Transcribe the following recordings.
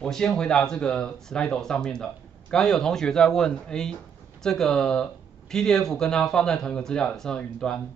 我先回答这个 slide 上面的。刚刚有同学在问，哎，这个 PDF 跟它放在同一个资料的上云端，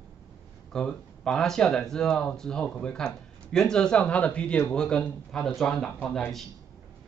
可把它下载之后之后可不可以看？原则上它的 PDF 会跟它的专档放在一起，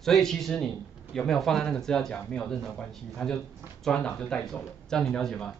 所以其实你有没有放在那个资料夹没有任何关系，它就专档就带走了，这样你了解吗？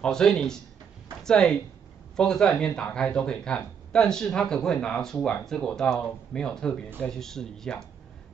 好，所以你在 Focus 里面打开都可以看，但是它可不可以拿出来？这个我倒没有特别再去试一下。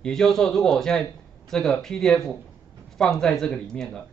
也就是说，如果我现在这个 PDF 放在这个里面了，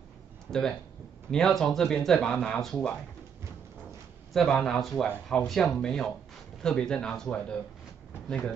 对不对？你要从这边再把它拿出来，再把它拿出来，好像没有特别再拿出来的那个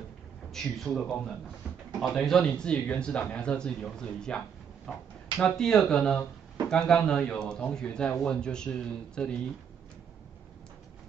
取出的功能。好，等于说你自己原始档你还是要自己留着一下。好，那第二个呢？刚刚呢有同学在问，就是这里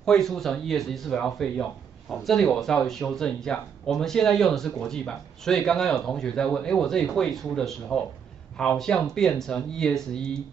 汇出成 ESD 是否要费用？好，这里我稍微修正一下，我们现在用的是国际版，所以刚刚有同学在问，哎，我这里汇出的时候好像变成 E S 一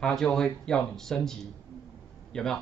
它就会要你升级，有没有？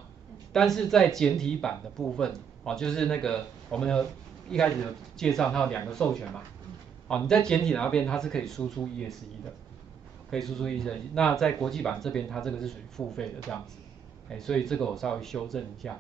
但是在简体版的部分，哦，就是那个我们的一开始介绍它有两个授权嘛，哦，你在简体那边它是可以输出 E S 一的。可以输出 E S 一，那在国际版这边，它这个是属于付费的这样子，哎，所以这个我稍微修正一下。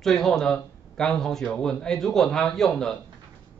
最后呢，刚刚同学有问，哎，如果他用了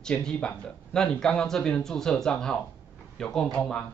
简体版的，那你刚刚这边的注册账号有共通吗？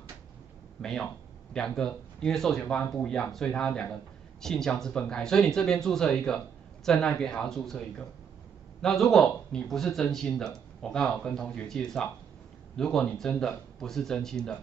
没有，两个因为授权方案不一样，所以它两个信箱是分开，所以你这边注册一个，在那边还要注册一个。那如果你不是真心的，我刚好跟同学介绍，如果你真的不是真心的。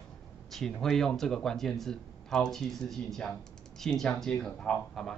请会用这个关键字抛弃式信箱，信箱皆可抛，好吗？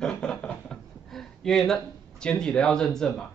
因为那简体的要认证嘛，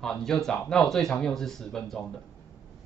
好你就找。那我最常用是十分钟的，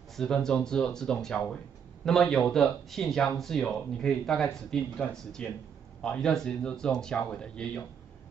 十分钟之后自动销毁。那么有的信箱是有，你可以大概指定一段时间，啊一段时间就自动销毁的也有，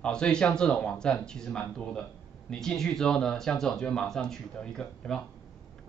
好，所以像这种网站其实蛮多的。你进去之后呢，像这种就会马上取得一个，有没有？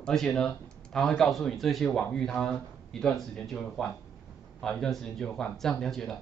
而且呢，它会告诉你这些网域它。一段时间就会换，啊，一段时间就会换，这样了解了。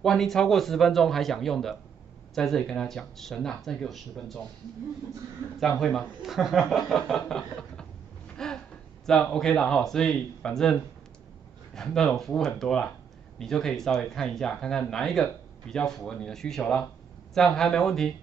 万一超过十分钟还想用的，在这里跟他讲，神啊，再给我十分钟，这样会吗？这样 OK 了哈，所以反正 那种服务很多啦，你就可以稍微看一下，看看哪一个比较符合你的需求了。这样还没问题？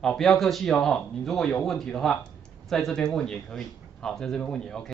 好，不要客气哦哈，你如果有问题的话，在这边问也可以，好，在这边问也 OK。